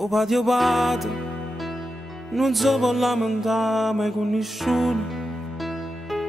O patio pato, non si può mai con nessuno.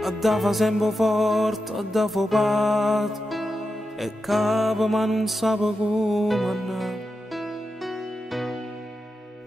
A da fa sempre forte, a da fa pato. E capo ma non sa come andare.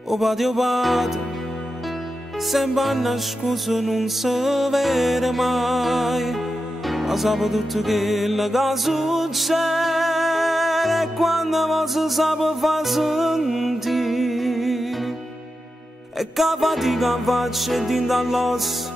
O patio pato, sempre a nascosto non si mai. Ma sape tutto quello che succede quando non si sa fa sentire. E che fatica faccio dentro all'osso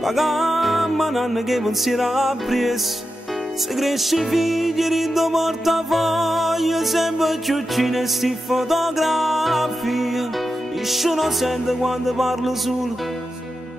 Ma che nanna che pensiero ha preso Se cresce figli rindo portafoglio Sempre ciuccine e sti fotografie Nessuno sente quando parlo solo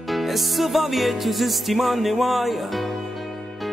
E se fa vecchio se sti manni guaia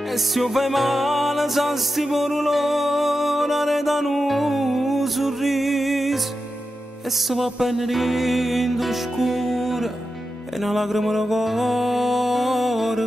E se fai male sa sti pure e se va penerindo scura e una lacrima da cuore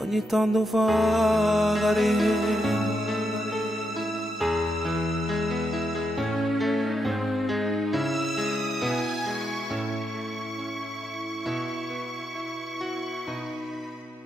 ogni tanto fa carino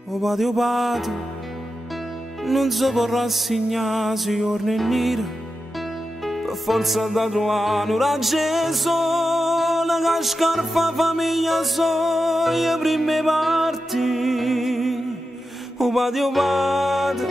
O patio patio non si può rassegnare sui giorni neri per forza da trovare un raggeso la che scarfa famiglia so le prime parti o patio patio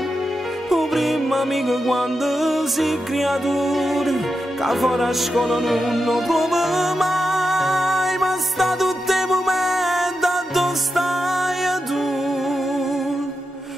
o prima amico quando si creatura che fuori a scuola non lo trova mai ma sta tutto il momento dove stai tu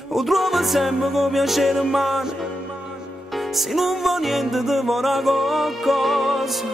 o trova sempre con piacere in mano se non va niente ti vorrà qualcosa.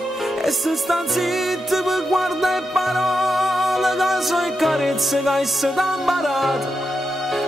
E se sta zitto per guardare parole caso e carezze che hai stato imparato.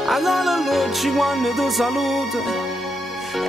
A la luce quando ti saluta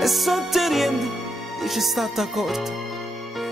e sotterriente dici stata accorta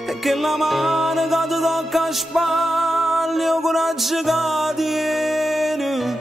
e che la mano che ti tocca a spalle o coraggio che tiene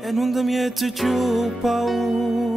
e non ti mette più paura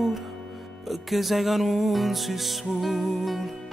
perché sai che non si solo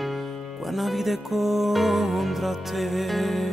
quando la vita è contro te.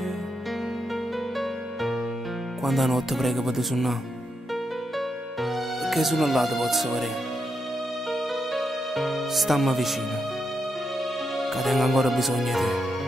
Quando la notte prega per suonare perché sono là te posso vedere stammi vicino che tengo ancora bisogno di te